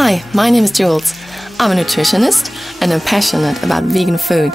Hi, my name is Jules. I'm a nutritionist and I'm passionate about vegan food.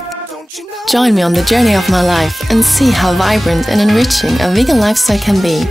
Join me on the journey of my life and see how vibrant and enriching a vegan lifestyle can be.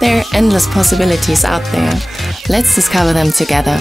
There are endless possibilities out there. Let's discover them together.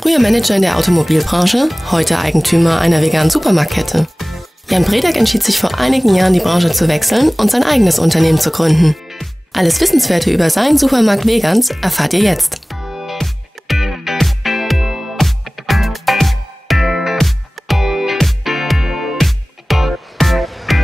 Früher Manager in der Automobilbranche, heute Eigentümer einer veganen Supermarktkette. Jan Bredak entschied sich vor einigen Jahren, die Branche zu wechseln und sein eigenes Unternehmen zu gründen. Alles Wissenswerte über seinen Supermarkt Vegans erfahrt ihr jetzt.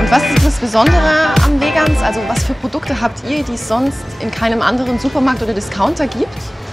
Und was ist das Besondere am Vegans? Also was für Produkte habt ihr, die es sonst in keinem anderen Supermarkt oder Discounter gibt?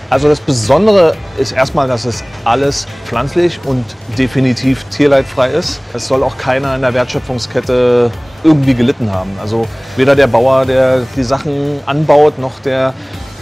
Also das Besondere ist erstmal, dass es alles pflanzlich und definitiv tierleidfrei ist. Es soll auch keiner in der Wertschöpfungskette irgendwie gelitten haben. Also weder der Bauer, der die Sachen anbaut, noch der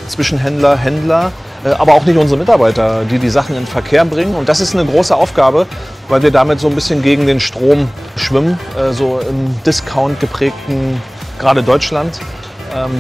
Zwischenhändler, Händler, äh, aber auch nicht unsere Mitarbeiter, die die Sachen in Verkehr bringen. Und das ist eine große Aufgabe, weil wir damit so ein bisschen gegen den Strom schwimmen, äh, so im Discount geprägten, gerade Deutschland,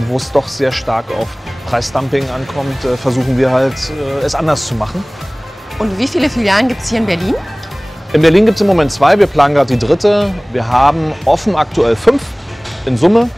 wo es doch sehr stark auf Preisdumping ankommt, äh, versuchen wir halt, äh, es anders zu machen. Und wie viele Filialen gibt es hier in Berlin? In Berlin gibt es im Moment zwei, wir planen gerade die dritte. Wir haben offen aktuell fünf in Summe,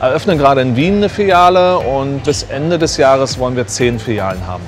eröffnen gerade in Wien eine Filiale und bis Ende des Jahres wollen wir zehn Filialen haben.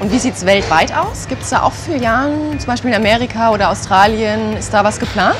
Und wie sieht es weltweit aus? Gibt es da auch Filialen, zum Beispiel in Amerika oder Australien? Ist da was geplant?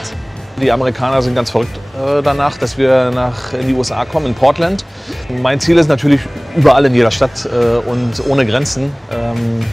Die Amerikaner sind ganz verrückt äh, danach, dass wir nach, in die USA kommen, in Portland. Mein Ziel ist natürlich überall in jeder Stadt äh, und ohne Grenzen. Ähm,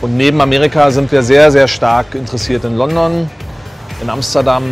und neben Amerika sind wir sehr, sehr stark interessiert in London, in Amsterdam,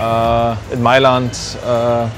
äh, in Mailand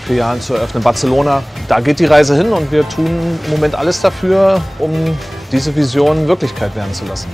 Filialen zu eröffnen, Barcelona. Da geht die Reise hin und wir tun im Moment alles dafür, um diese Vision Wirklichkeit werden zu lassen.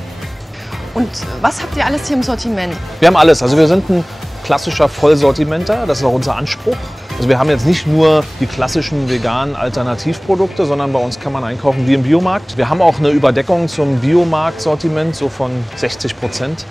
Und was habt ihr alles hier im Sortiment? Wir haben alles. Also wir sind ein klassischer Vollsortimenter, das ist auch unser Anspruch. Also wir haben jetzt nicht nur die klassischen veganen Alternativprodukte, sondern bei uns kann man einkaufen wie im Biomarkt. Wir haben auch eine Überdeckung zum Biomarkt-Sortiment, so von 60 Prozent.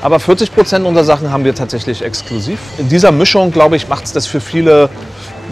Aber 40 Prozent unserer Sachen haben wir tatsächlich exklusiv. In dieser Mischung, glaube ich, macht es das für viele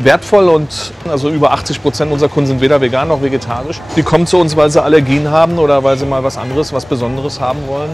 wertvoll und also über 80 Prozent unserer Kunden sind weder vegan noch vegetarisch. Die kommen zu uns, weil sie Allergien haben oder weil sie mal was anderes, was Besonderes haben wollen.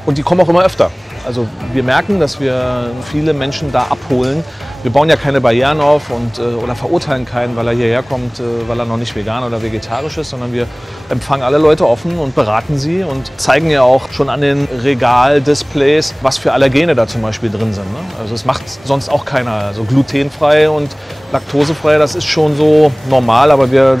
Und die kommen auch immer öfter. Also wir merken, dass wir viele Menschen da abholen. Wir bauen ja keine Barrieren auf und, äh, oder verurteilen keinen, weil er hierher kommt, äh, weil er noch nicht vegan oder vegetarisch ist, sondern wir empfangen alle Leute offen und beraten sie und zeigen ja auch schon an den Regaldisplays, was für Allergene da zum Beispiel drin sind. Ne? Also es macht sonst auch keiner. Also glutenfrei und laktosefrei, das ist schon so normal, aber wir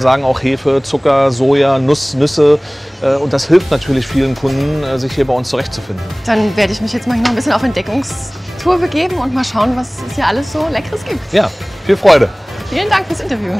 sagen auch Hefe, Zucker, Soja, Nuss, Nüsse. Äh, und das hilft natürlich vielen Kunden, äh, sich hier bei uns zurechtzufinden. Dann werde ich mich jetzt mal noch ein bisschen auf Entdeckungstour begeben und mal schauen, was es hier alles so Leckeres gibt. Ja, viel Freude. Vielen Dank fürs Interview.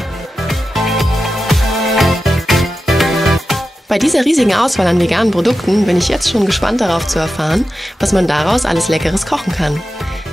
Bei dieser riesigen Auswahl an veganen Produkten bin ich jetzt schon gespannt darauf zu erfahren, was man daraus alles Leckeres kochen kann.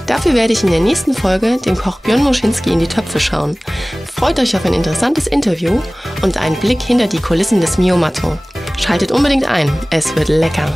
Dafür werde ich in der nächsten Folge dem Koch Björn Moschinski in die Töpfe schauen. Freut euch auf ein interessantes Interview und einen Blick hinter die Kulissen des Mio Matto. Schaltet unbedingt ein, es wird lecker.